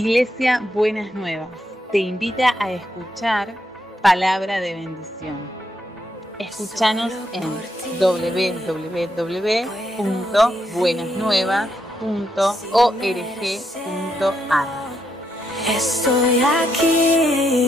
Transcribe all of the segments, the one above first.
Iglesia Buenas Nuevas te invita a escuchar palabra de bendición. Escúchanos en www.buenasnuevas.org.ar. Estoy aquí.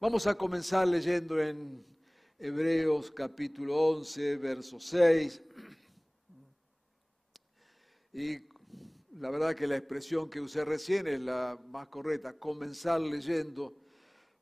Vamos a comenzar leyendo en Hebreos capítulo 11, verso 6. Y la verdad que la expresión que usé recién es la más correcta, comenzar leyendo,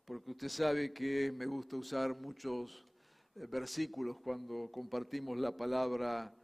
porque usted sabe que me gusta usar muchos eh, versículos cuando compartimos la palabra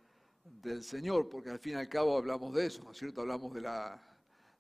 del Señor, porque al fin y al cabo hablamos de eso, ¿no es cierto? Hablamos de la,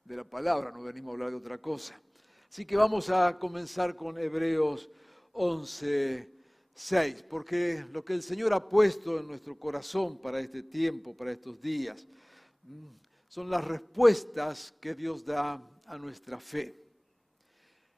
de la palabra, no venimos a hablar de otra cosa. Así que vamos a comenzar con Hebreos 11, 6, porque lo que el Señor ha puesto en nuestro corazón para este tiempo, para estos días, son las respuestas que Dios da a nuestra fe.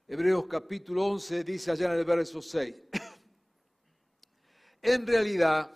Hebreos capítulo 11 dice allá en el verso 6, en realidad,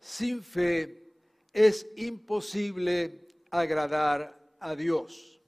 sin fe es imposible agradar a Dios,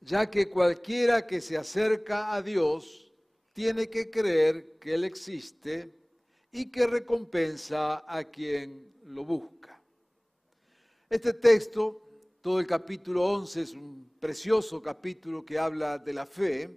ya que cualquiera que se acerca a Dios tiene que creer que Él existe y que recompensa a quien lo busca. Este texto, todo el capítulo 11 es un precioso capítulo que habla de la fe,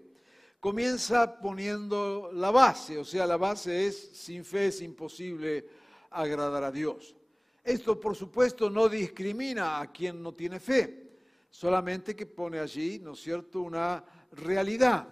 comienza poniendo la base, o sea, la base es, sin fe es imposible agradar a Dios. Esto, por supuesto, no discrimina a quien no tiene fe, solamente que pone allí, ¿no es cierto?, una realidad.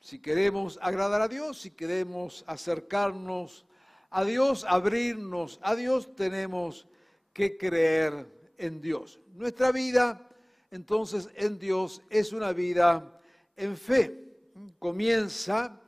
Si queremos agradar a Dios, si queremos acercarnos a Dios, abrirnos a Dios, tenemos que creer en Dios. Nuestra vida, entonces, en Dios es una vida en fe. Comienza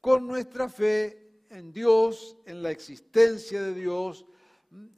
con nuestra fe en Dios, en la existencia de Dios,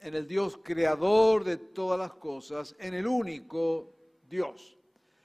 en el Dios creador de todas las cosas, en el único Dios.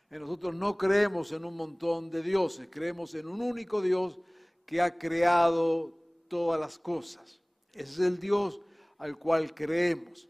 nosotros no creemos en un montón de dioses, creemos en un único Dios que ha creado todas las cosas. Ese es el Dios al cual creemos.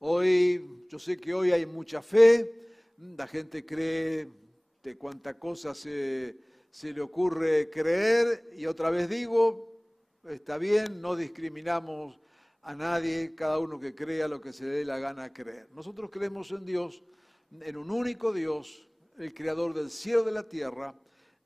Hoy, yo sé que hoy hay mucha fe, la gente cree de cuánta cosa se, le ocurre creer y otra vez digo, está bien, no discriminamos a nadie, cada uno que crea lo que se le dé la gana creer. Nosotros creemos en Dios, en un único Dios, el creador del cielo y de la tierra,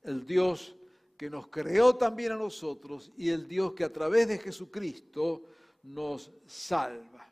el Dios que nos creó también a nosotros y el Dios que a través de Jesucristo nos salva.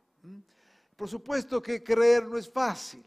Por supuesto que creer no es fácil.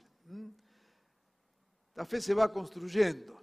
La fe se va construyendo.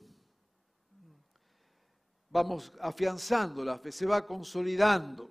Vamos afianzando la fe, se va consolidando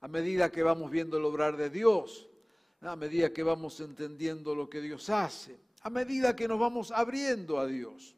a medida que vamos viendo el obrar de Dios, a medida que vamos entendiendo lo que Dios hace, a medida que nos vamos abriendo a Dios.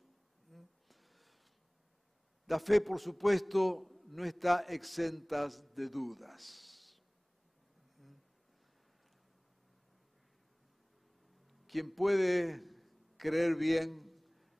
La fe, por supuesto, no está exenta de dudas. Quien puede creer bien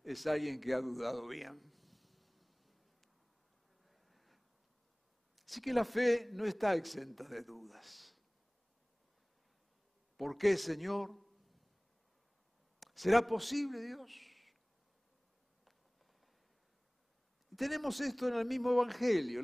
es alguien que ha dudado bien. Así que la fe no está exenta de dudas. ¿Por qué, Señor? ¿Será posible, Dios? Tenemos esto en el mismo Evangelio.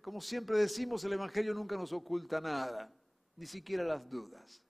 Como siempre decimos, el Evangelio nunca nos oculta nada, ni siquiera las dudas.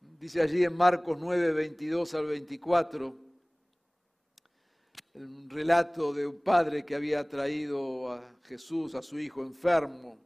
Dice allí en Marcos 9, 22 al 24, un relato de un padre que había traído a Jesús, a su hijo enfermo.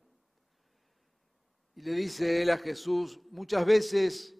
Y le dice él a Jesús, muchas veces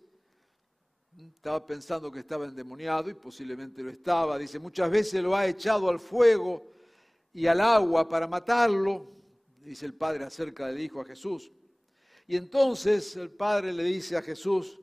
estaba pensando que estaba endemoniado y posiblemente lo estaba. Dice, muchas veces lo ha echado al fuego y al agua para matarlo, dice el padre acerca del hijo a Jesús. Y entonces el padre le dice a Jesús,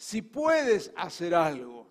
si puedes hacer algo.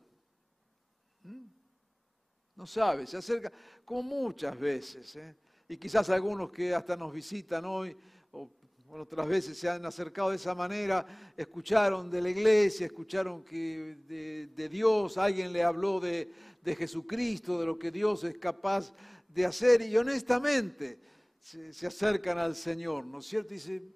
No sabes, se acerca como muchas veces. ¿eh? Y quizás algunos que hasta nos visitan hoy, o otras veces se han acercado de esa manera, escucharon de la iglesia, escucharon que de, Dios, alguien le habló de, de, Jesucristo, de lo que Dios es capaz de hacer, y honestamente se, acercan al Señor, ¿no es cierto? Y dice,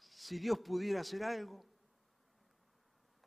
si Dios pudiera hacer algo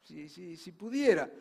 si, pudiera.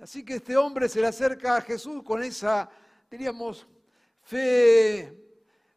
Así que este hombre se le acerca a Jesús con esa, diríamos, fe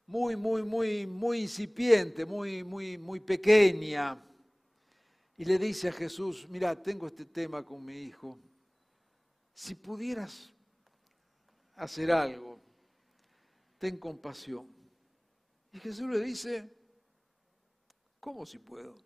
muy, muy, muy, muy incipiente, muy, muy, muy pequeña. Y le dice a Jesús, mira, tengo este tema con mi hijo. Si pudieras hacer algo, ten compasión. Y Jesús le dice, ¿cómo si puedo?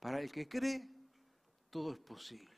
Para el que cree, todo es posible.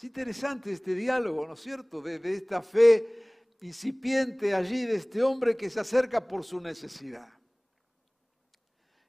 Es interesante este diálogo, ¿no es cierto? De, esta fe incipiente allí de este hombre que se acerca por su necesidad.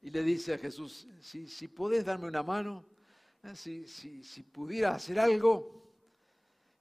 Y le dice a Jesús, si, si podés darme una mano, ¿eh? si, si, si pudiera hacer algo.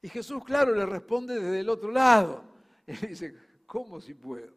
Y Jesús, claro, le responde desde el otro lado. Y le dice, ¿cómo si puedo?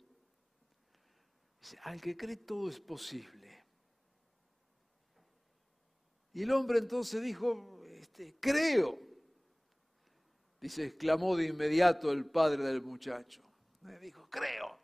Dice, al que cree todo es posible. Y el hombre entonces dijo, este, creo. Dice, exclamó de inmediato el padre del muchacho. Me dijo, creo.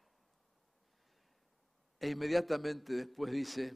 E inmediatamente después dice,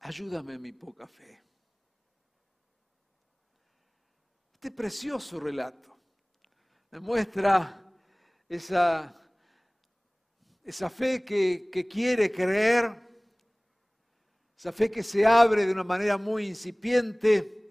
ayúdame mi poca fe. Este precioso relato me muestra esa, esa fe que, que quiere creer esa fe que se abre de una manera muy incipiente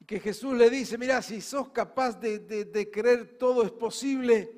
y que Jesús le dice, mira, si sos capaz de, creer todo es posible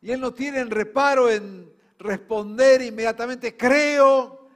y él no tiene reparo en responder inmediatamente, creo,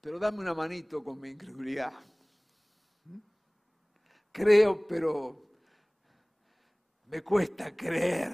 pero dame una manito con mi incredulidad. Creo, pero me cuesta creer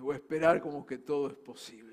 o esperar como que todo es posible.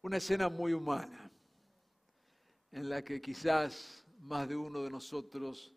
Una escena muy humana, en la que quizás más de uno de nosotros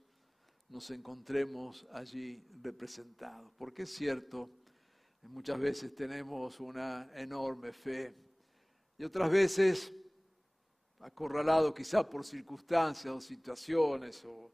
nos encontremos allí representados. Porque es cierto, muchas veces tenemos una enorme fe y otras veces, acorralado quizás por circunstancias o situaciones o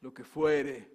lo que fuere,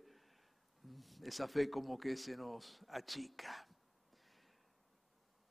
esa fe como que se nos achica.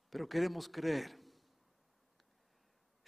Pero queremos creer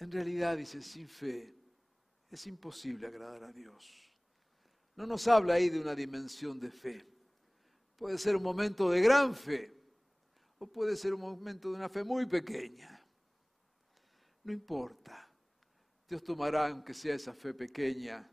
en realidad, dice, sin fe es imposible agradar a Dios. No nos habla ahí de una dimensión de fe. Puede ser un momento de gran fe o puede ser un momento de una fe muy pequeña. No importa. Dios tomará, aunque sea esa fe pequeña,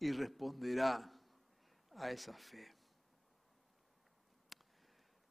y responderá a esa fe.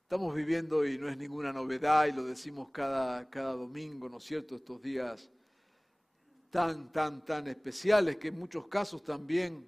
Estamos viviendo, y no es ninguna novedad, y lo decimos cada, cada domingo, ¿no es cierto?, estos días tan, tan, tan especiales que en muchos casos también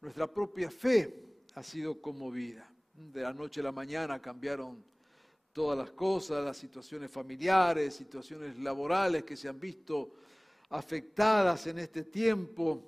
nuestra propia fe ha sido conmovida. De la noche a la mañana cambiaron todas las cosas, las situaciones familiares, situaciones laborales que se han visto afectadas en este tiempo,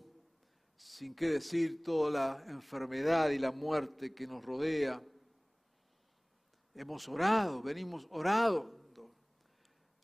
sin qué decir toda la enfermedad y la muerte que nos rodea. Hemos orado, venimos orando,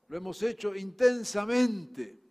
lo hemos hecho intensamente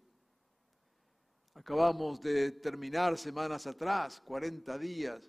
Acabamos de terminar semanas atrás, 40 días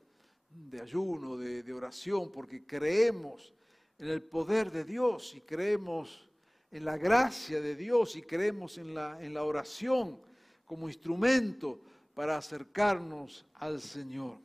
de ayuno, de, oración, porque creemos en el poder de Dios y creemos en la gracia de Dios y creemos en la, oración como instrumento para acercarnos al Señor.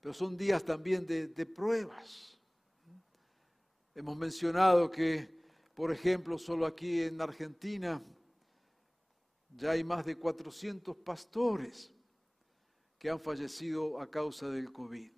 Pero son días también de pruebas. Hemos mencionado que, por ejemplo, solo aquí en Argentina, ya hay más de 400 pastores que han fallecido a causa del COVID.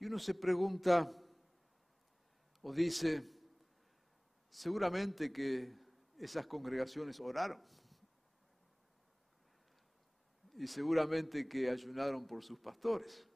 Y uno se pregunta o dice, seguramente que esas congregaciones oraron. Y seguramente que ayunaron por sus pastores.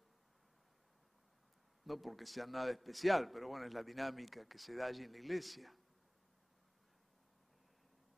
No porque sea nada especial, pero bueno, es la dinámica que se da allí en la iglesia.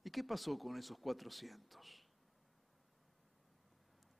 ¿Y qué pasó con esos 400?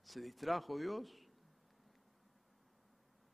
¿Se distrajo Dios?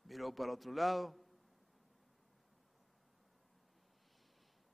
¿Miró para otro lado?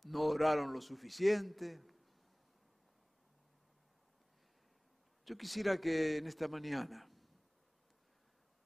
¿No oraron lo suficiente? Yo quisiera que en esta mañana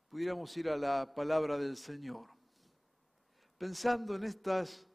pudiéramos ir a la palabra del Señor, pensando en estas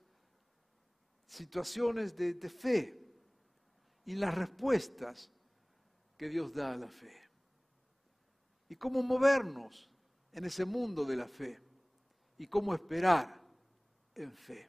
situaciones de, de fe y las respuestas que Dios da a la fe. Y cómo movernos en ese mundo de la fe. Y cómo esperar en fe.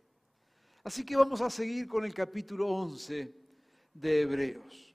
Así que vamos a seguir con el capítulo 11 de Hebreos.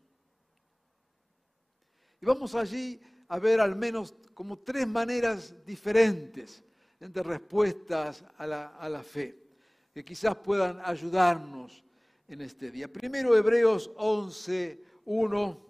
Y vamos allí a ver al menos como tres maneras diferentes de respuestas a la, a la fe, que quizás puedan ayudarnos en este día. Primero Hebreos 11, 1,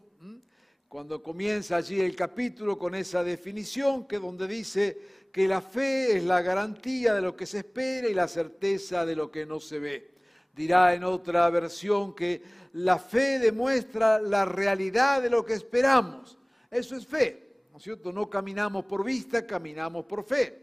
cuando comienza allí el capítulo con esa definición que donde dice que la fe es la garantía de lo que se espera y la certeza de lo que no se ve. Dirá en otra versión que la fe demuestra la realidad de lo que esperamos. Eso es fe, ¿no es cierto? No caminamos por vista, caminamos por fe.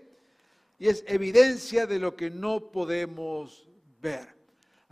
Y es evidencia de lo que no podemos ver.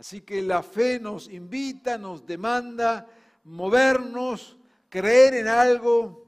Así que la fe nos invita, nos demanda movernos, creer en algo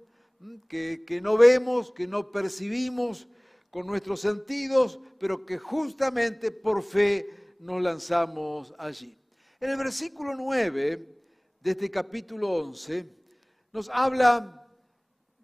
que, que no vemos, que no percibimos con nuestros sentidos, pero que justamente por fe nos lanzamos allí. En el versículo 9 de este capítulo 11 nos habla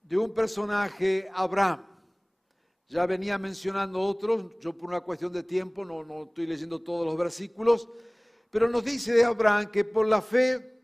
de un personaje, Abraham. Ya venía mencionando otros, yo por una cuestión de tiempo no, no estoy leyendo todos los versículos, pero nos dice de Abraham que por la fe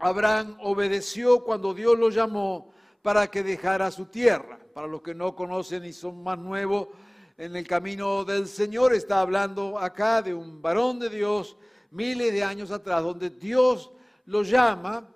Abraham obedeció cuando Dios lo llamó para que dejara su tierra. Para los que no conocen y son más nuevos en el camino del Señor, está hablando acá de un varón de Dios miles de años atrás, donde Dios lo llama,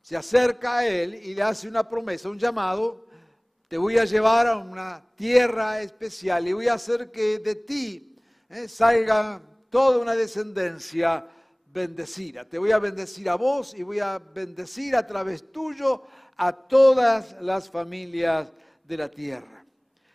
se acerca a él y le hace una promesa, un llamado, te voy a llevar a una tierra especial y voy a hacer que de ti eh, salga toda una descendencia bendecida. Te voy a bendecir a vos y voy a bendecir a través tuyo a todas las familias de la tierra.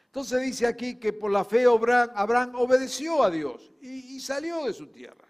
Entonces dice aquí que por la fe Abraham, obedeció a Dios y, y salió de su tierra.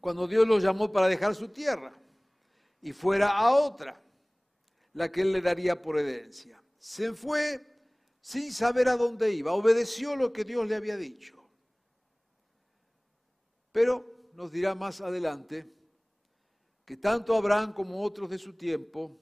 Cuando Dios lo llamó para dejar su tierra y fuera a otra, la que él le daría por herencia. Se fue sin saber a dónde iba, obedeció lo que Dios le había dicho. Pero nos dirá más adelante que tanto Abraham como otros de su tiempo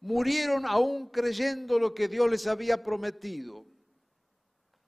murieron aún creyendo lo que Dios les había prometido,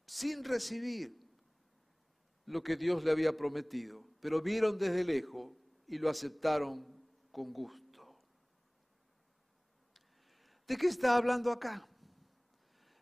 sin recibir lo que Dios le había prometido, pero vieron desde lejos y lo aceptaron con gusto. ¿De qué está hablando acá?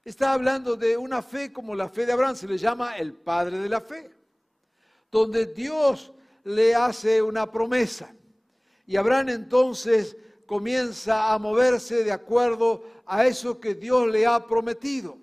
Está hablando de una fe como la fe de Abraham, se le llama el padre de la fe donde Dios le hace una promesa. Y Abraham entonces comienza a moverse de acuerdo a eso que Dios le ha prometido.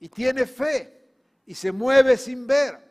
Y tiene fe y se mueve sin ver.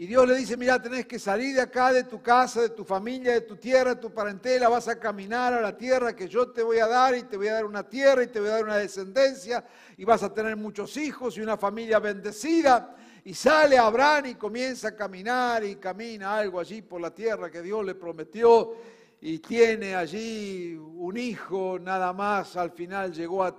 Y Dios le dice, mira, tenés que salir de acá, de tu casa, de tu familia, de tu tierra, de tu parentela, vas a caminar a la tierra que yo te voy a dar y te voy a dar una tierra y te voy a dar una descendencia y vas a tener muchos hijos y una familia bendecida. Y sale Abraham y comienza a caminar y camina algo allí por la tierra que Dios le prometió y tiene allí un hijo, nada más al final llegó a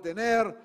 tener,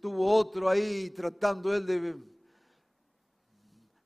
tuvo otro ahí tratando él de,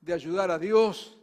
de ayudar a Dios.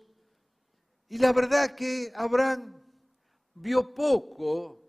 Y la verdad que Abraham vio poco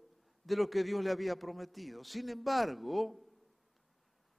de lo que Dios le había prometido. Sin embargo,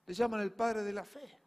le llaman el padre de la fe.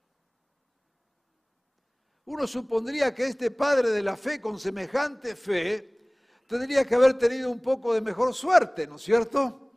Uno supondría que este padre de la fe con semejante fe tendría que haber tenido un poco de mejor suerte, ¿no es cierto?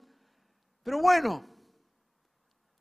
Pero bueno,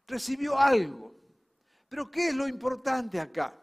recibió algo. Pero ¿qué es lo importante acá?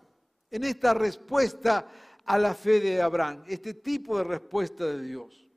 En esta respuesta a la fe de Abraham, este tipo de respuesta de Dios.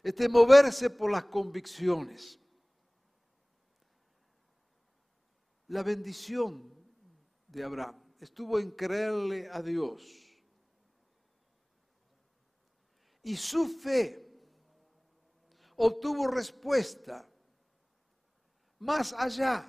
Este moverse por las convicciones. La bendición de Abraham estuvo en creerle a Dios. Y su fe obtuvo respuesta más allá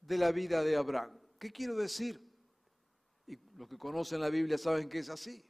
de la vida de Abraham. ¿Qué quiero decir? Los que conocen la Biblia saben que es así.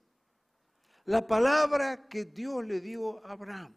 La palabra que Dios le dio a Abraham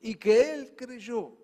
y que él creyó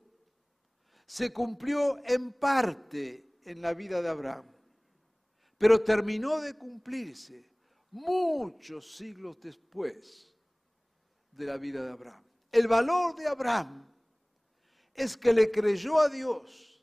se cumplió en parte en la vida de Abraham pero terminó de cumplirse muchos siglos después de la vida de Abraham. El valor de Abraham es que le creyó a Dios,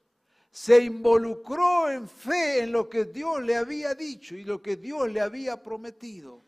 se involucró en fe en lo que Dios le había dicho y lo que Dios le había prometido.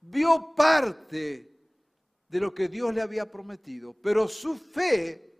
Vio parte de lo que Dios le había prometido, pero su fe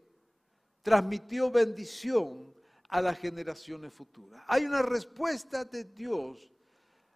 transmitió bendición a las generaciones futuras. Hay una respuesta de Dios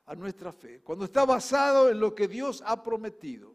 a nuestra fe, cuando está basado en lo que Dios ha prometido.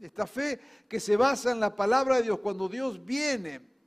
Esta fe que se basa en la palabra de Dios, cuando Dios viene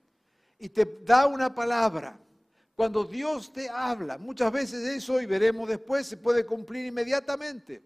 y te da una palabra, cuando Dios te habla, muchas veces eso, y veremos después, se puede cumplir inmediatamente.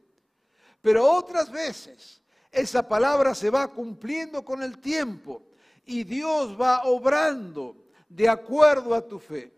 Pero otras veces esa palabra se va cumpliendo con el tiempo y Dios va obrando de acuerdo a tu fe.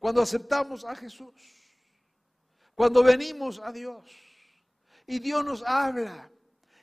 Cuando aceptamos a Jesús, cuando venimos a Dios y Dios nos habla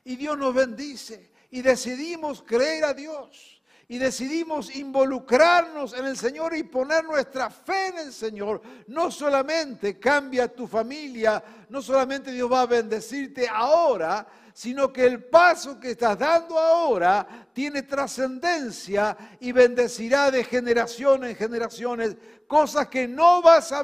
y Dios nos bendice y decidimos creer a Dios y decidimos involucrarnos en el Señor y poner nuestra fe en el Señor, no solamente cambia tu familia, no solamente Dios va a bendecirte ahora, sino que el paso que estás dando ahora tiene trascendencia y bendecirá de generación en generaciones cosas que no vas a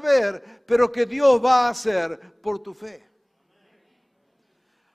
ver, pero que Dios va a hacer por tu fe.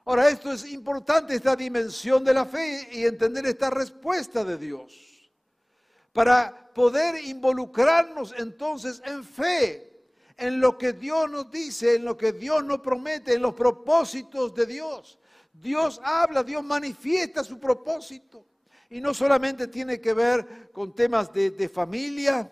Ahora, esto es importante, esta dimensión de la fe y entender esta respuesta de Dios. Para poder involucrarnos entonces en fe, en lo que Dios nos dice, en lo que Dios nos promete, en los propósitos de Dios. Dios habla, Dios manifiesta su propósito. Y no solamente tiene que ver con temas de, de familia,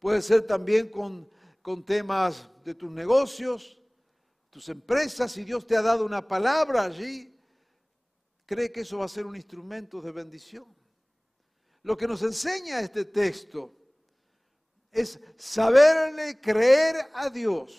Puede ser también con, con temas de tus negocios, tus empresas. Si Dios te ha dado una palabra allí, cree que eso va a ser un instrumento de bendición. Lo que nos enseña este texto es saberle creer a Dios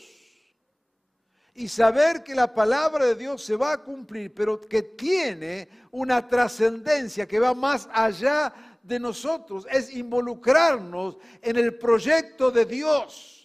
y saber que la palabra de Dios se va a cumplir, pero que tiene una trascendencia que va más allá de nosotros es involucrarnos en el proyecto de Dios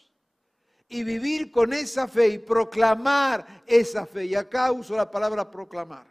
y vivir con esa fe y proclamar esa fe. Y acá uso la palabra proclamar.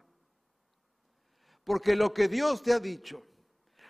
Porque lo que Dios te ha dicho,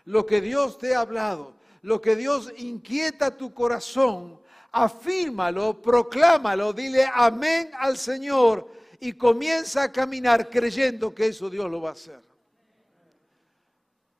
lo que Dios te ha hablado, lo que Dios inquieta tu corazón, afírmalo, proclámalo, dile amén al Señor y comienza a caminar creyendo que eso Dios lo va a hacer.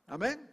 Amén.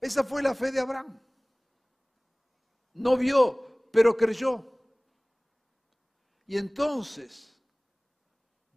Esa fue la fe de Abraham. No vio, pero creyó. Y entonces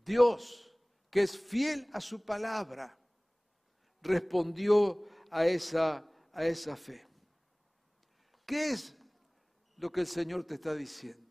Dios, que es fiel a su palabra, respondió a esa, a esa fe. ¿Qué es lo que el Señor te está diciendo?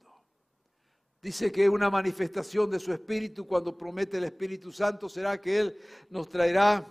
Dice que una manifestación de su Espíritu, cuando promete el Espíritu Santo, será que Él nos traerá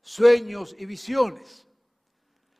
sueños y visiones.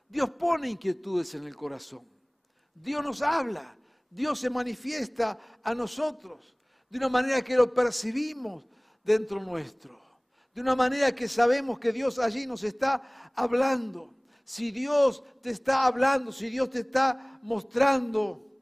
Dios pone inquietudes en el corazón. Dios nos habla. Dios se manifiesta a nosotros de una manera que lo percibimos dentro nuestro. De una manera que sabemos que Dios allí nos está hablando. Si Dios te está hablando, si Dios te está mostrando,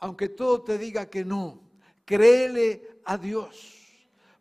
aunque todo te diga que no, créele a Dios.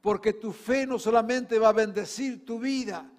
Porque tu fe no solamente va a bendecir tu vida,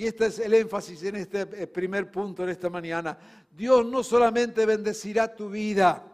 y este es el énfasis en este eh, primer punto en esta mañana. Dios no solamente bendecirá tu vida,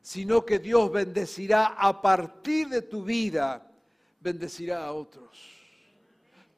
sino que Dios bendecirá a partir de tu vida, bendecirá a otros.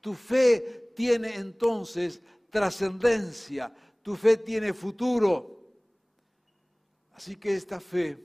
Tu fe tiene entonces trascendencia, tu fe tiene futuro. Así que esta fe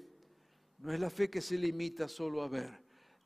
no es la fe que se limita solo a ver,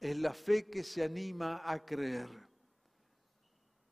es la fe que se anima a creer.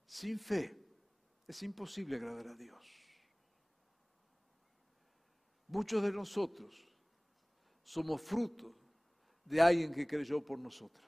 Sin fe es imposible agradar a Dios. Muchos de nosotros somos fruto de alguien que creyó por nosotros.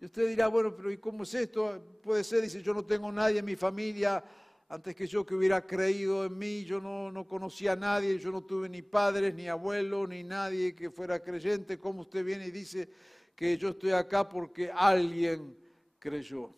Y usted dirá, bueno, pero ¿y cómo es esto? Puede ser, dice, yo no tengo nadie en mi familia antes que yo que hubiera creído en mí, yo no, no conocía a nadie, yo no tuve ni padres, ni abuelos, ni nadie que fuera creyente. ¿Cómo usted viene y dice que yo estoy acá porque alguien creyó?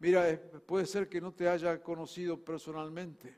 Mira, puede ser que no te haya conocido personalmente,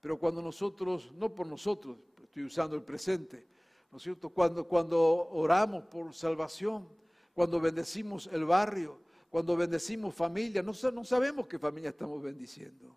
pero cuando nosotros, no por nosotros, estoy usando el presente, ¿no es cierto? Cuando, cuando oramos por salvación, cuando bendecimos el barrio, cuando bendecimos familia, no, no sabemos qué familia estamos bendiciendo.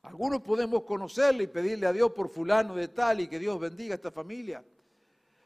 Algunos podemos conocerle y pedirle a Dios por fulano de tal y que Dios bendiga a esta familia,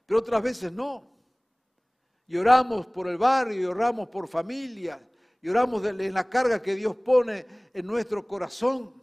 pero otras veces no. Y oramos por el barrio, y oramos por familia, y oramos en la carga que Dios pone en nuestro corazón.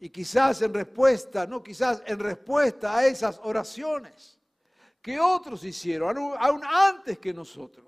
Y quizás en respuesta, no quizás en respuesta a esas oraciones que otros hicieron, aún antes que nosotros.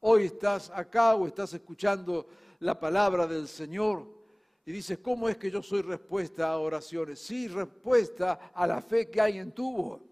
Hoy estás acá o estás escuchando la palabra del Señor y dices, ¿cómo es que yo soy respuesta a oraciones? Sí, respuesta a la fe que alguien tuvo.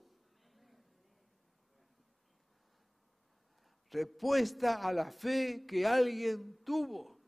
Respuesta a la fe que alguien tuvo.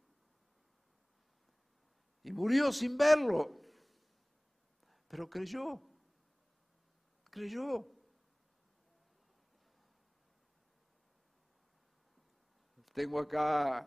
Y murió sin verlo. Pero creyó. Creyó. Tengo acá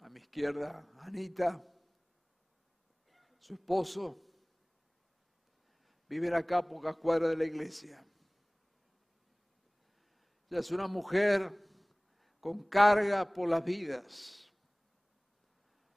a mi izquierda Anita, su esposo. Viven acá a pocas cuadras de la iglesia. Ella es una mujer con carga por las vidas.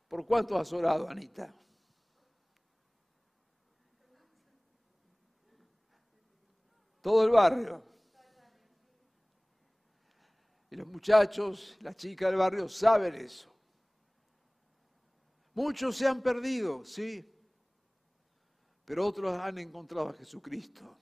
¿Por cuánto has orado, Anita? Todo el barrio. Y los muchachos, las chicas del barrio saben eso. Muchos se han perdido, sí, pero otros han encontrado a Jesucristo.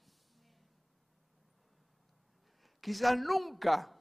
Quizás nunca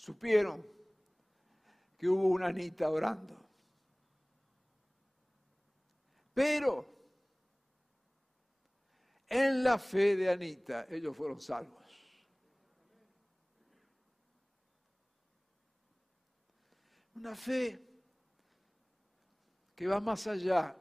supieron que hubo una Anita orando. Pero en la fe de Anita ellos fueron salvos. Una fe que va más allá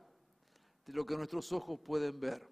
de lo que nuestros ojos pueden ver.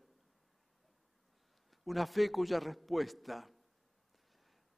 Una fe cuya respuesta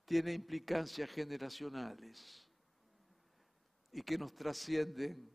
tiene implicancias generacionales y que nos trascienden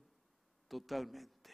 totalmente.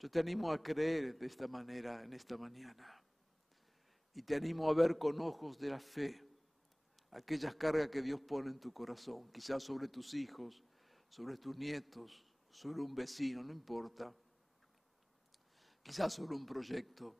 Yo te animo a creer de esta manera en esta mañana y te animo a ver con ojos de la fe aquellas cargas que Dios pone en tu corazón, quizás sobre tus hijos, sobre tus nietos, sobre un vecino, no importa. Quizás sobre un proyecto.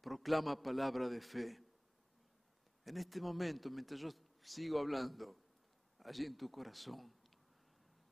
Proclama palabra de fe. En este momento, mientras yo sigo hablando, allí en tu corazón,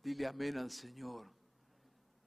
dile amén al Señor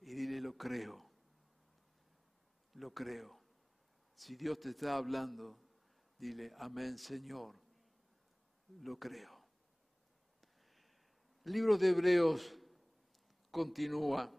y dile lo creo. Lo creo. Si Dios te está hablando, dile amén Señor. Lo creo. El libro de Hebreos continúa.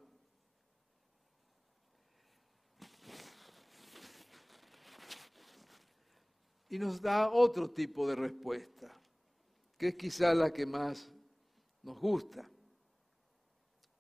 Y nos da otro tipo de respuesta, que es quizá la que más nos gusta.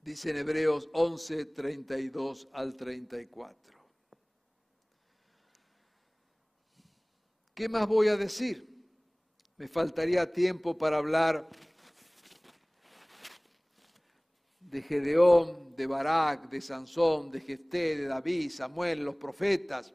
Dice en Hebreos 11, 32 al 34. ¿Qué más voy a decir? Me faltaría tiempo para hablar de Gedeón, de Barak, de Sansón, de Jefté, de David, Samuel, los profetas,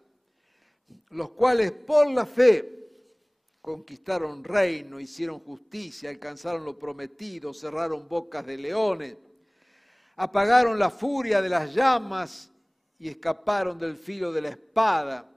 los cuales por la fe conquistaron reino, hicieron justicia, alcanzaron lo prometido, cerraron bocas de leones, apagaron la furia de las llamas y escaparon del filo de la espada,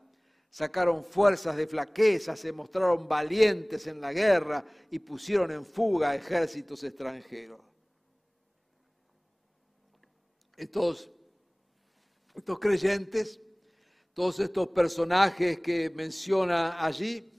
sacaron fuerzas de flaqueza, se mostraron valientes en la guerra y pusieron en fuga ejércitos extranjeros. Estos, estos creyentes, todos estos personajes que menciona allí,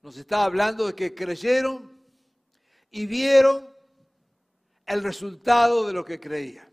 nos está hablando de que creyeron y vieron el resultado de lo que creían.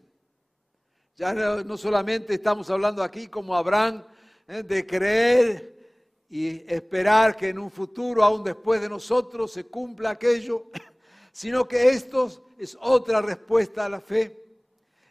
Ya no, solamente estamos hablando aquí como Abraham ¿eh? de creer y esperar que en un futuro, aún después de nosotros, se cumpla aquello, sino que esto es otra respuesta a la fe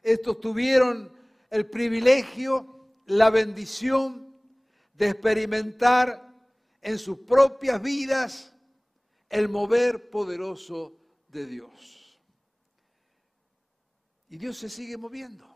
estos tuvieron el privilegio, la bendición de experimentar en sus propias vidas el mover poderoso de Dios. Y Dios se sigue moviendo.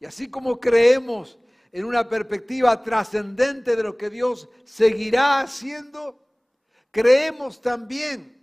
Y así como creemos en una perspectiva trascendente de lo que Dios seguirá haciendo, creemos también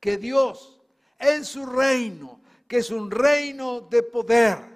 que Dios en su reino, que es un reino de poder,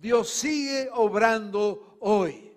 Dios sigue obrando hoy.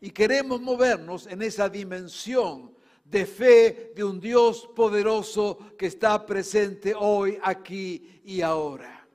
Y queremos movernos en esa dimensión de fe de un Dios poderoso que está presente hoy, aquí y ahora.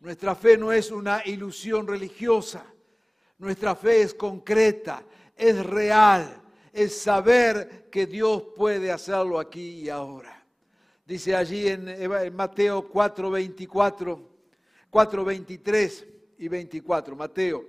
Nuestra fe no es una ilusión religiosa, nuestra fe es concreta, es real, es saber que Dios puede hacerlo aquí y ahora. Dice allí en, Mateo 4, 24, 4, 23 y 24, Mateo.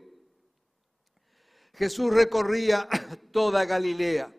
Jesús recorría toda Galilea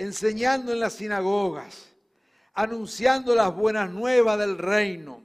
enseñando en las sinagogas, anunciando las buenas nuevas del reino,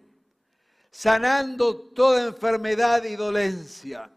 sanando toda enfermedad y dolencia.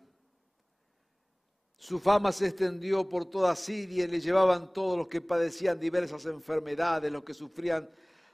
Su fama se extendió por toda Siria y le llevaban todos los que padecían diversas enfermedades, los que sufrían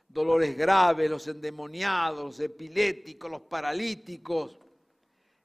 dolores graves, los endemoniados, los epiléticos, los paralíticos,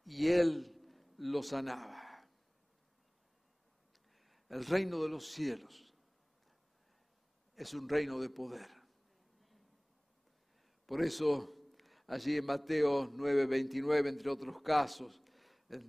y él los sanaba. El reino de los cielos es un reino de poder. Por eso allí en Mateo 9:29, entre otros casos,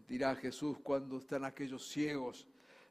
dirá Jesús cuando están aquellos ciegos,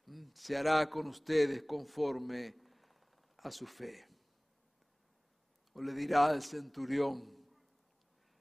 mm, se hará con ustedes conforme a su fe. O le dirá al centurión,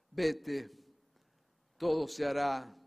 vete, todo se hará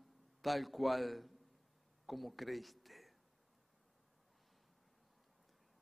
tal cual como creíste.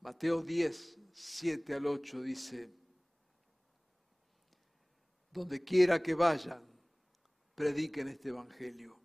Mateo 10, 7 al 8 dice, donde quiera que vayan, prediquen este Evangelio.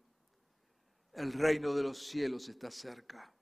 El reino de los cielos está cerca.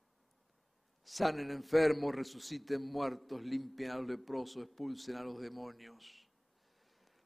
Sanen enfermos, resuciten muertos, limpien a los leprosos, expulsen a los demonios.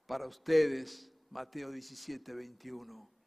Para ustedes, Mateo 17, 21,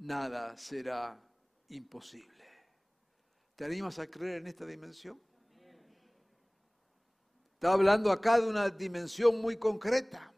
nada será imposible. ¿Te animas a creer en esta dimensión? Está hablando acá de una dimensión muy concreta.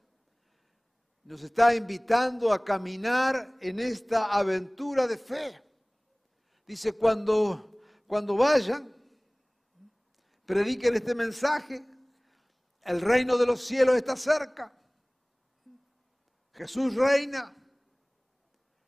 Nos está invitando a caminar en esta aventura de fe. Dice, cuando, cuando vayan, prediquen este mensaje, el reino de los cielos está cerca. Jesús reina.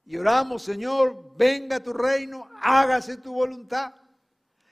Y oramos, Señor, venga tu reino, hágase tu voluntad.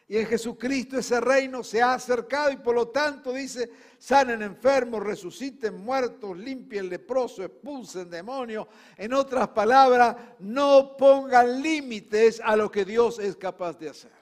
Y en Jesucristo ese reino se ha acercado y por lo tanto dice, sanen enfermos, resuciten muertos, limpien leprosos, expulsen demonios. En otras palabras, no pongan límites a lo que Dios es capaz de hacer.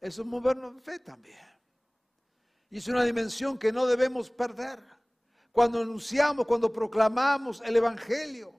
Eso es movernos en fe también. Y es una dimensión que no debemos perder. Cuando anunciamos, cuando proclamamos el Evangelio.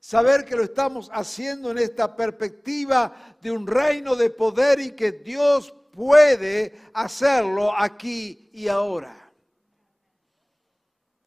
Saber que lo estamos haciendo en esta perspectiva de un reino de poder y que Dios puede hacerlo aquí y ahora.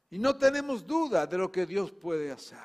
Y no tenemos duda de lo que Dios puede hacer.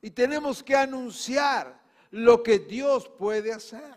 Y tenemos que anunciar lo que Dios puede hacer.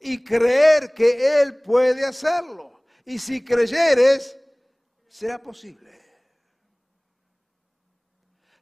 Y creer que Él puede hacerlo. Y si creyeres, será posible.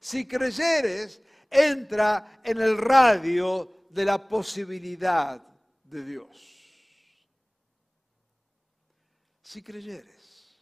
Si creyeres, entra en el radio de la posibilidad de Dios. Si creyeres.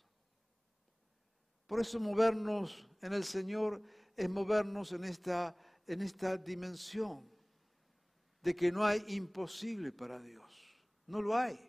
Por eso movernos en el Señor es movernos en esta, en esta dimensión de que no hay imposible para Dios. No lo hay.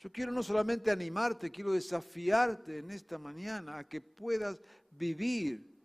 Yo quiero no solamente animarte, quiero desafiarte en esta mañana a que puedas vivir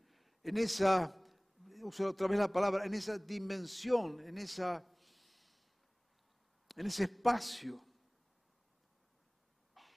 en esa uso otra vez la palabra, en esa dimensión, en, esa, en ese espacio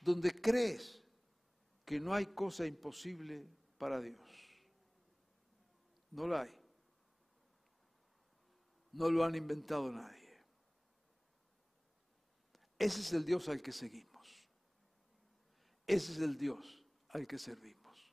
donde crees que no hay cosa imposible para Dios. No la hay. No lo han inventado nadie. Ese es el Dios al que seguimos. Ese es el Dios al que servimos.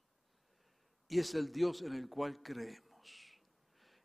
Y es el Dios en el cual creemos.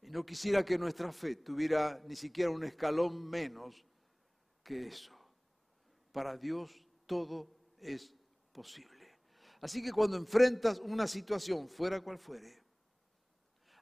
Y no quisiera que nuestra fe tuviera ni siquiera un escalón menos que eso. Para Dios todo es posible. Así que cuando enfrentas una situación, fuera cual fuere,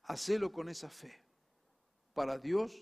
hacelo con esa fe. Para Dios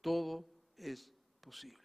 todo es posible.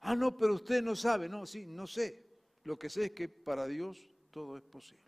Ah, no, pero usted no sabe. No, sí, no sé. Lo que sé es que para Dios todo es posible.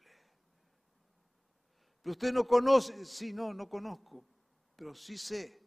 Pero usted no conoce, sí, no, no conozco, pero sí sé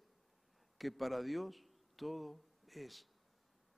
que para Dios todo es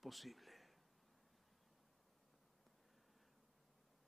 posible.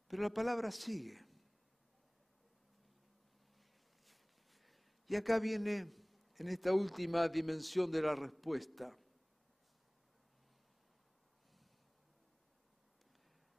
Pero la palabra sigue. Y acá viene en esta última dimensión de la respuesta.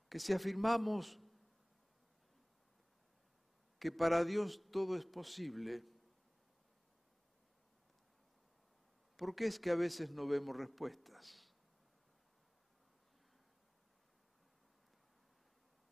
Que si afirmamos que para Dios todo es posible, ¿por qué es que a veces no vemos respuestas?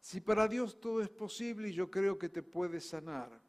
Si para Dios todo es posible y yo creo que te puede sanar,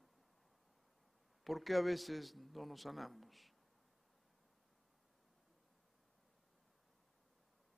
¿por qué a veces no nos sanamos?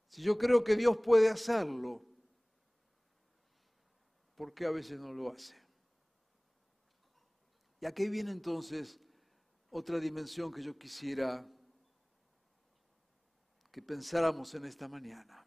Si yo creo que Dios puede hacerlo, ¿por qué a veces no lo hace? Y aquí viene entonces otra dimensión que yo quisiera que pensáramos en esta mañana.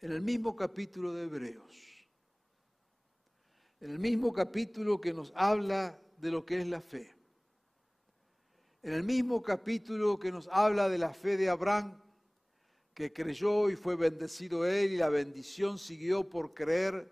En el mismo capítulo de Hebreos, en el mismo capítulo que nos habla de lo que es la fe. En el mismo capítulo que nos habla de la fe de Abraham, que creyó y fue bendecido él y la bendición siguió por creer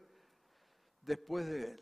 después de él.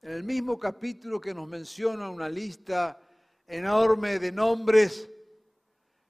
En el mismo capítulo que nos menciona una lista enorme de nombres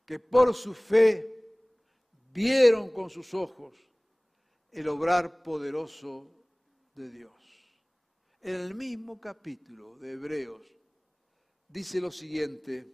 que por su fe vieron con sus ojos el obrar poderoso de Dios. En el mismo capítulo de Hebreos dice lo siguiente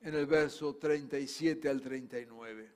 en el verso 37 al 39.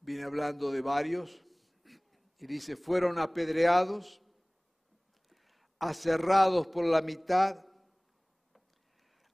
Viene hablando de varios y dice, fueron apedreados, aserrados por la mitad,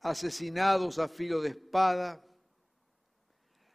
asesinados a filo de espada,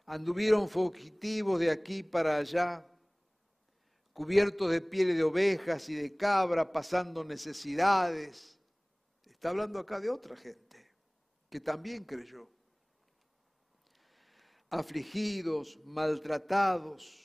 Anduvieron fugitivos de aquí para allá, cubiertos de pieles de ovejas y de cabra, pasando necesidades. Está hablando acá de otra gente que también creyó. Afligidos, maltratados.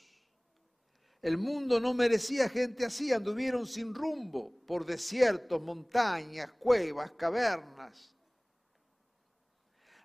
El mundo no merecía gente así, anduvieron sin rumbo por desiertos, montañas, cuevas, cavernas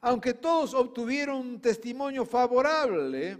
aunque todos obtuvieron un testimonio favorable,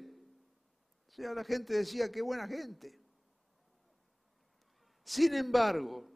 o sea, la gente decía, qué buena gente. Sin embargo,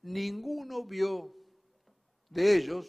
ninguno vio de ellos,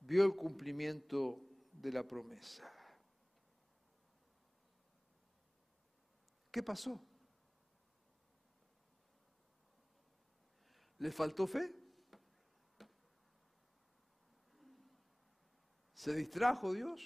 vio el cumplimiento de la promesa. ¿Qué pasó? ¿Le faltó fe? ¿Se distrajo Dios?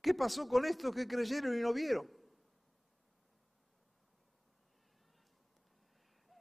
¿Qué pasó con estos que creyeron y no vieron?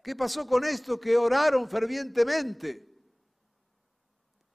¿Qué pasó con estos que oraron fervientemente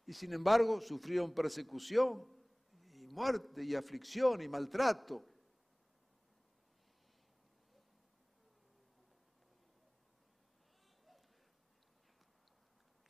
y sin embargo sufrieron persecución y muerte y aflicción y maltrato?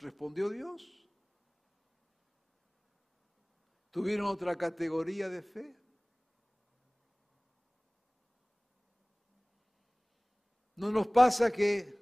¿Respondió Dios? ¿Tuvieron otra categoría de fe? ¿No nos pasa que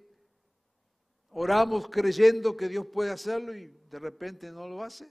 oramos creyendo que Dios puede hacerlo y de repente no lo hace?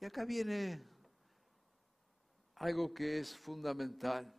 Y acá viene algo que es fundamental.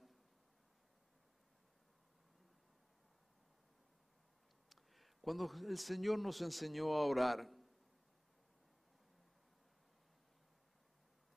Cuando el Señor nos enseñó a orar,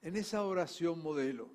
en esa oración modelo,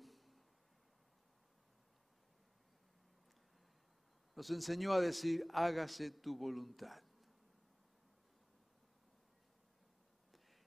nos enseñó a decir, hágase tu voluntad.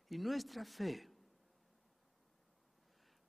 Y nuestra fe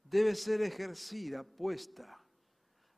debe ser ejercida, puesta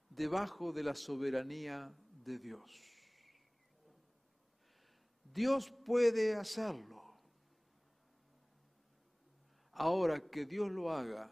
debajo de la soberanía de Dios. Dios puede hacerlo. Ahora que Dios lo haga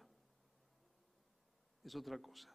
es otra cosa.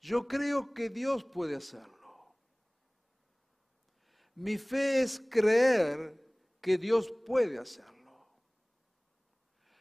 Yo creo que Dios puede hacerlo. Mi fe es creer que Dios puede hacerlo.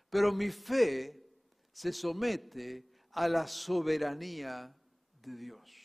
Pero mi fe se somete a la soberanía de Dios.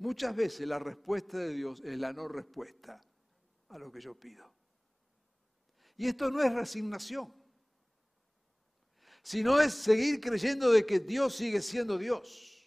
Muchas veces la respuesta de Dios es la no respuesta a lo que yo pido. Y esto no es resignación, sino es seguir creyendo de que Dios sigue siendo Dios.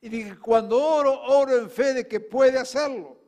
Y de que cuando oro, oro en fe de que puede hacerlo.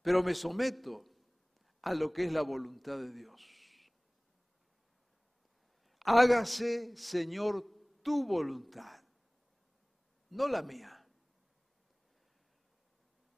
Pero me someto a lo que es la voluntad de Dios. Hágase, Señor, tu voluntad, no la mía.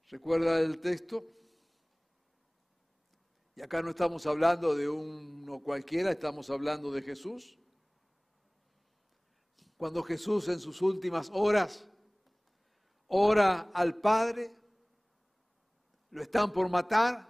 ¿Recuerda el texto? Y acá no estamos hablando de uno cualquiera, estamos hablando de Jesús. Cuando Jesús en sus últimas horas ora al Padre, lo están por matar.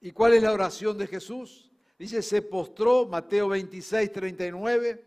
¿Y cuál es la oración de Jesús? Dice, se postró, Mateo 26, 39,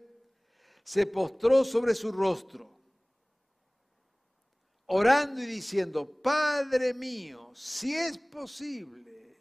se postró sobre su rostro orando y diciendo, Padre mío, si es posible,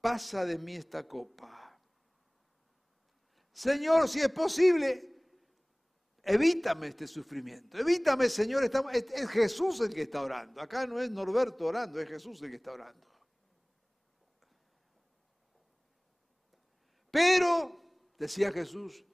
pasa de mí esta copa. Señor, si es posible, evítame este sufrimiento. Evítame, Señor, es Jesús el que está orando. Acá no es Norberto orando, es Jesús el que está orando. Pero, decía Jesús,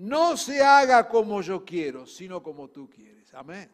no se haga como yo quiero, sino como tú quieres. Amén.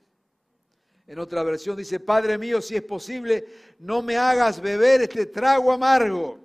En otra versión dice, Padre mío, si es posible, no me hagas beber este trago amargo,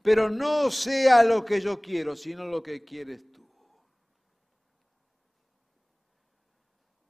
pero no sea lo que yo quiero, sino lo que quieres tú.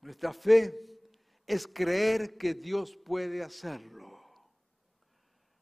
Nuestra fe es creer que Dios puede hacerlo,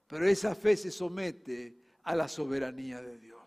pero esa fe se somete a la soberanía de Dios.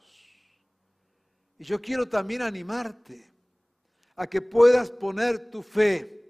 Y yo quiero también animarte a que puedas poner tu fe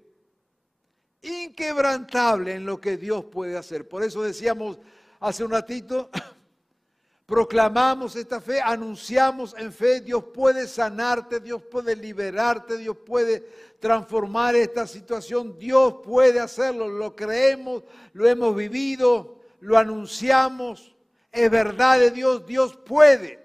inquebrantable en lo que Dios puede hacer. Por eso decíamos hace un ratito, proclamamos esta fe, anunciamos en fe, Dios puede sanarte, Dios puede liberarte, Dios puede transformar esta situación, Dios puede hacerlo, lo creemos, lo hemos vivido, lo anunciamos, es verdad de Dios, Dios puede.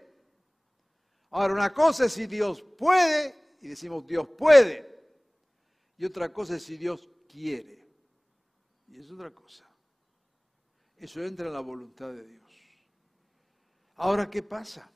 Ahora, una cosa es si Dios puede, y decimos Dios puede, y otra cosa es si Dios quiere. Y es otra cosa. Eso entra en la voluntad de Dios. Ahora, ¿qué pasa?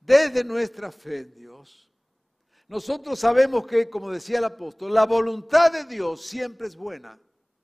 Desde nuestra fe en Dios, nosotros sabemos que, como decía el apóstol, la voluntad de Dios siempre es buena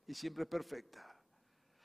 y siempre es perfecta,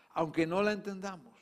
aunque no la entendamos,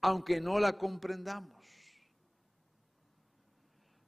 aunque no la comprendamos.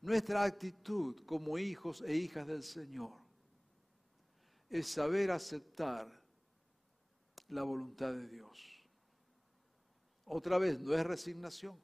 Nuestra actitud como hijos e hijas del Señor es saber aceptar la voluntad de Dios. Otra vez, no es resignación,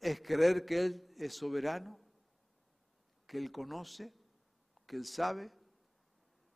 es creer que Él es soberano, que Él conoce, que Él sabe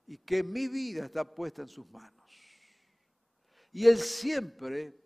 y que mi vida está puesta en sus manos. Y Él siempre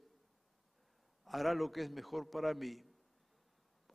hará lo que es mejor para mí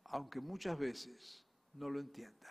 aunque muchas veces no lo entienda.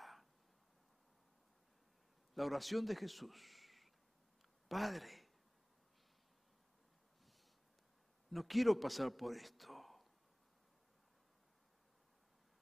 La oración de Jesús, Padre, no quiero pasar por esto,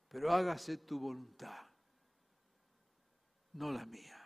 pero hágase tu voluntad, no la mía.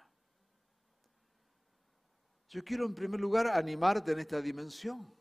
Yo quiero en primer lugar animarte en esta dimensión.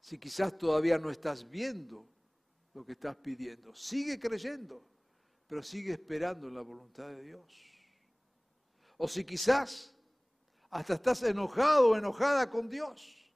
Si quizás todavía no estás viendo lo que estás pidiendo. Sigue creyendo, pero sigue esperando en la voluntad de Dios. O si quizás hasta estás enojado o enojada con Dios.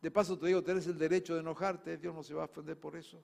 De paso te digo, tenés el derecho de enojarte, Dios no se va a ofender por eso.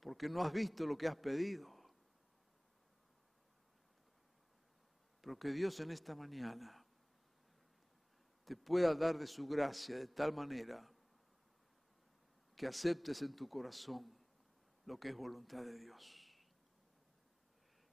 Porque no has visto lo que has pedido. Pero que Dios en esta mañana te pueda dar de su gracia de tal manera que aceptes en tu corazón lo que es voluntad de Dios.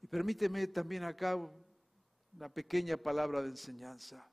Y permíteme también acá una pequeña palabra de enseñanza.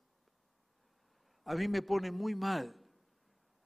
A mí me pone muy mal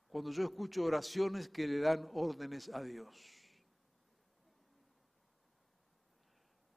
cuando yo escucho oraciones que le dan órdenes a Dios.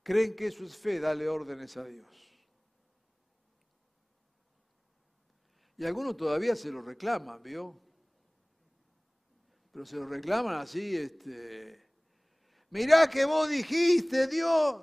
Creen que eso es fe, darle órdenes a Dios. Y algunos todavía se lo reclaman, ¿vio? Pero se lo reclaman así, este, mirá que vos dijiste, Dios.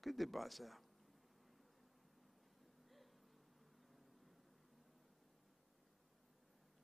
¿Qué te pasa?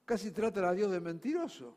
Casi tratan a Dios de mentiroso.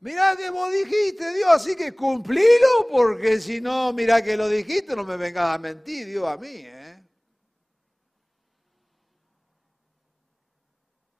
Mirá que vos dijiste, Dios, así que cumplilo, porque si no, mirá que lo dijiste, no me vengas a mentir, Dios, a mí, ¿eh?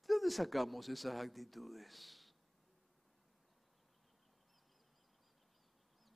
¿De dónde sacamos esas actitudes?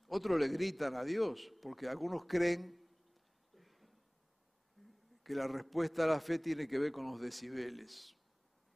Otros le gritan a Dios, porque algunos creen que la respuesta a la fe tiene que ver con los decibeles.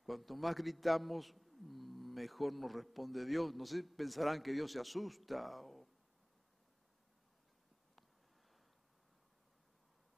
Cuanto más gritamos, mejor nos responde Dios. No sé, pensarán que Dios se asusta.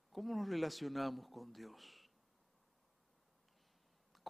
¿Cómo nos relacionamos con Dios?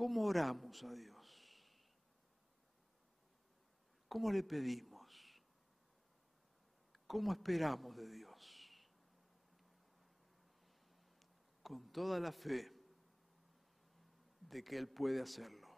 ¿Cómo oramos a Dios? ¿Cómo le pedimos? ¿Cómo esperamos de Dios? Con toda la fe de que Él puede hacerlo,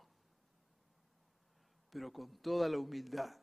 pero con toda la humildad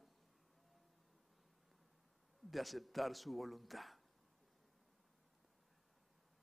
de aceptar su voluntad.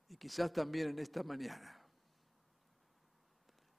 Y quizás también en esta mañana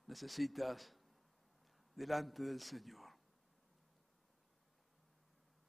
necesitas delante del Señor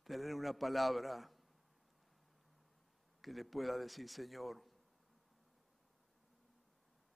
tener una palabra que le pueda decir, Señor,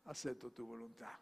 acepto tu voluntad.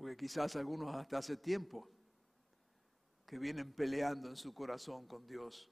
porque quizás algunos hasta hace tiempo que vienen peleando en su corazón con Dios,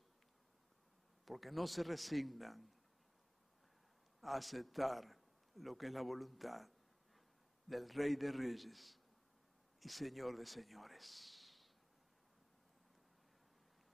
porque no se resignan a aceptar lo que es la voluntad del Rey de Reyes y Señor de Señores.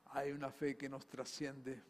Hay una fe que nos trasciende,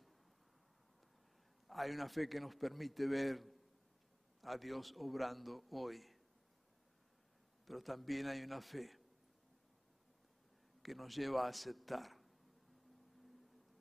hay una fe que nos permite ver a Dios obrando hoy pero también hay una fe que nos lleva a aceptar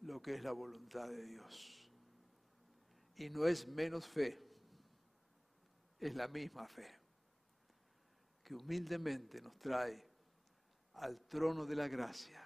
lo que es la voluntad de Dios. Y no es menos fe, es la misma fe, que humildemente nos trae al trono de la gracia,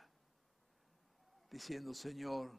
diciendo, Señor,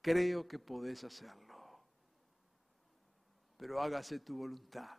creo que podés hacerlo, pero hágase tu voluntad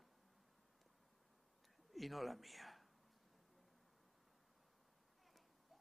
y no la mía.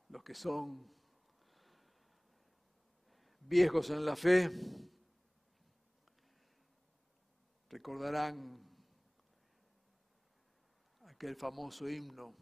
Los que son viejos en la fe recordarán aquel famoso himno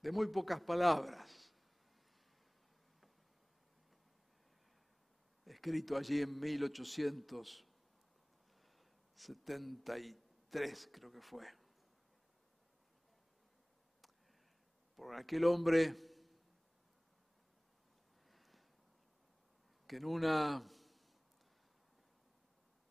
de muy pocas palabras, escrito allí en 1873 tres creo que fue. Por aquel hombre que en una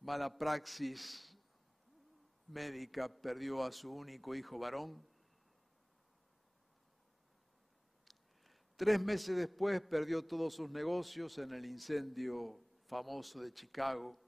mala praxis médica perdió a su único hijo varón. Tres meses después perdió todos sus negocios en el incendio famoso de Chicago.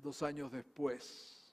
dos años después,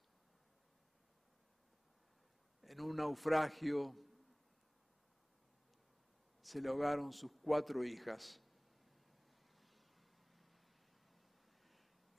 en un naufragio, se le ahogaron sus cuatro hijas.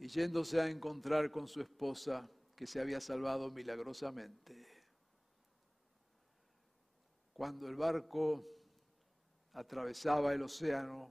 Y yéndose a encontrar con su esposa, que se había salvado milagrosamente, cuando el barco atravesaba el océano,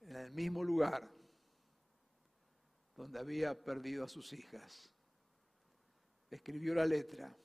en el mismo lugar, donde había perdido a sus hijas. Escribió la letra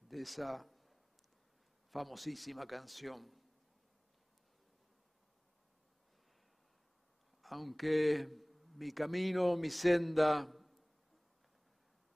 de esa famosísima canción. Aunque mi camino, mi senda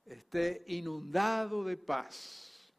esté inundado de paz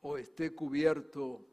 o esté cubierto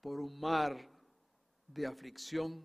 por un mar de aflicción,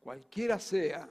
cualquiera sea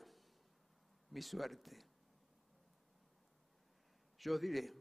mi suerte, yo diré,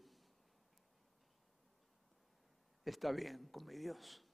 está bien con mi Dios.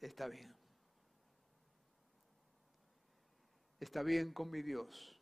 Está bien. Está bien con mi Dios.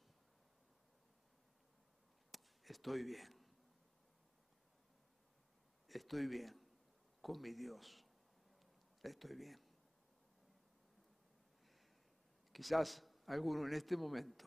Estoy bien. Estoy bien con mi Dios. Estoy bien. Quizás alguno en este momento,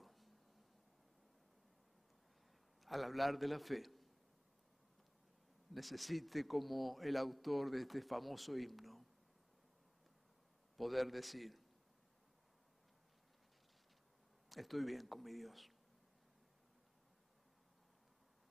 al hablar de la fe, necesite como el autor de este famoso himno poder decir, estoy bien con mi Dios.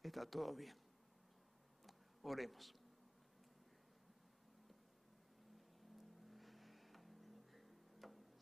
Está todo bien. Oremos.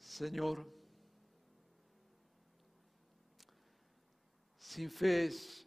Señor, sin fe es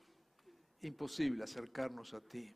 imposible acercarnos a ti.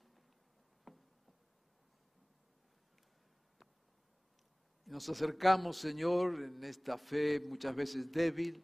Nos acercamos, Señor, en esta fe muchas veces débil,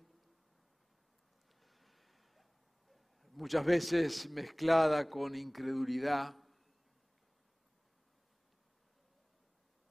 muchas veces mezclada con incredulidad.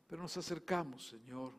Pero nos acercamos, Señor.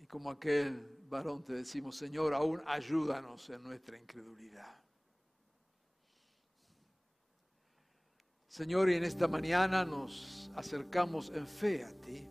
Y como aquel varón te decimos, Señor, aún ayúdanos en nuestra incredulidad. Señor, y en esta mañana nos acercamos en fe a ti.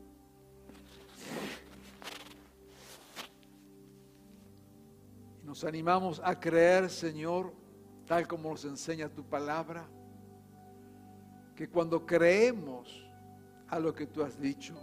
Y nos animamos a creer, Señor, tal como nos enseña tu palabra, que cuando creemos a lo que tú has dicho,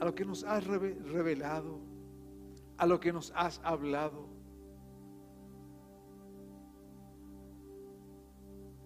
a lo que nos has revelado, a lo que nos has hablado,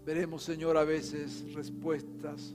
veremos, Señor, a veces respuestas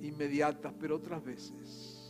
inmediatas, pero otras veces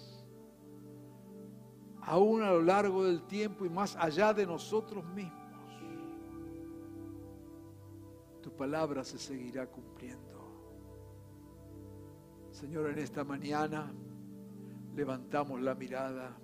aún a lo largo del tiempo y más allá de nosotros mismos, tu palabra se seguirá cumpliendo. Señor, en esta mañana levantamos la mirada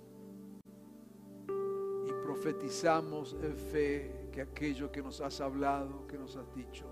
y profetizamos en fe que aquello que nos has hablado, que nos has dicho,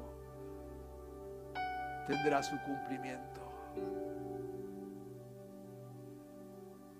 tendrá su cumplimiento.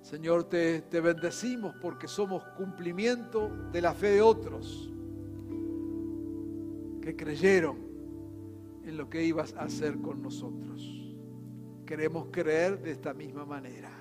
Señor, te, te bendecimos porque somos cumplimiento de la fe de otros que creyeron en lo que ibas a hacer con nosotros. Queremos creer de esta misma manera.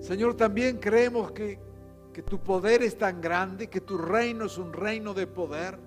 Señor, también creemos que, que tu poder es tan grande, que tu reino es un reino de poder,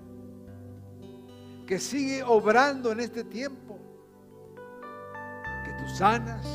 que sigue obrando en este tiempo tú sanas,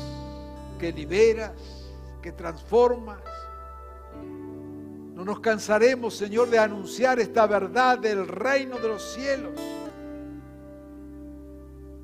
que liberas, que transformas. No nos cansaremos, Señor, de anunciar esta verdad del reino de los cielos.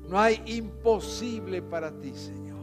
No hay imposible para ti, Señor.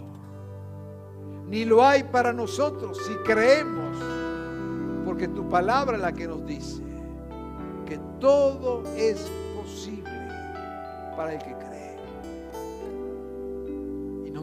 Ni lo hay para nosotros si creemos, porque tu palabra es la que nos dice que todo es posible para el que cree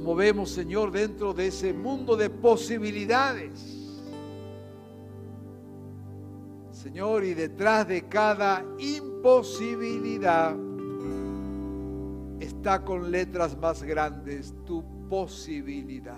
movemos, Señor, dentro de ese mundo de posibilidades. Señor, y detrás de cada imposibilidad está con letras más grandes tu posibilidad.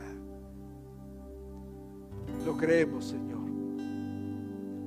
Lo creemos, Señor.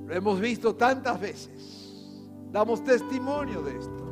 Lo hemos visto tantas veces. Damos testimonio de esto.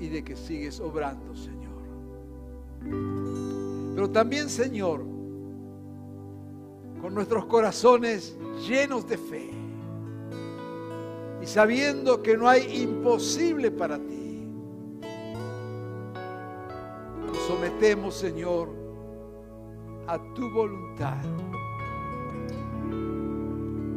Y de que sigues obrando, Señor. Pero también, Señor, con nuestros corazones llenos de fe y sabiendo que no hay imposible para ti, nos sometemos, Señor, a tu voluntad.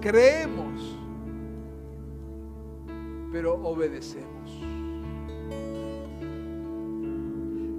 Creemos, pero obedecemos.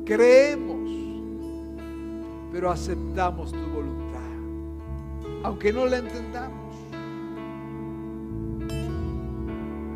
Creemos, pero aceptamos tu voluntad, aunque no la entendamos.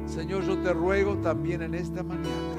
Señor, yo te ruego también en esta mañana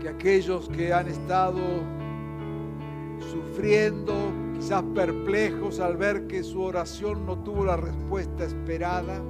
que aquellos que han estado sufriendo, quizás perplejos al ver que su oración no tuvo la respuesta esperada,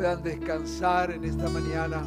puedan descansar en esta mañana.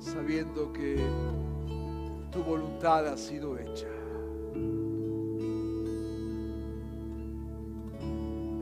sabiendo que tu voluntad ha sido hecha.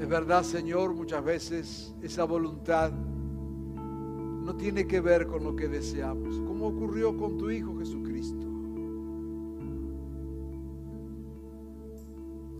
Es verdad, Señor, muchas veces esa voluntad no tiene que ver con lo que deseamos, como ocurrió con tu Hijo Jesucristo.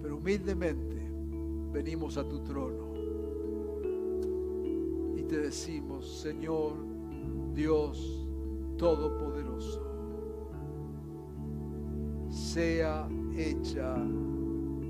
Pero humildemente venimos a tu trono y te decimos, Señor, Dios Todopoderoso, sea hecha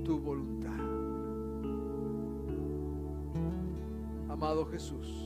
tu voluntad. Amado Jesús,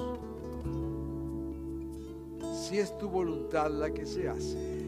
si es tu voluntad la que se hace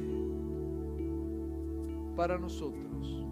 para nosotros,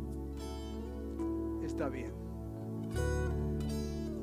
está bien.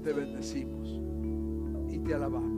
Te bendecimos y te alabamos.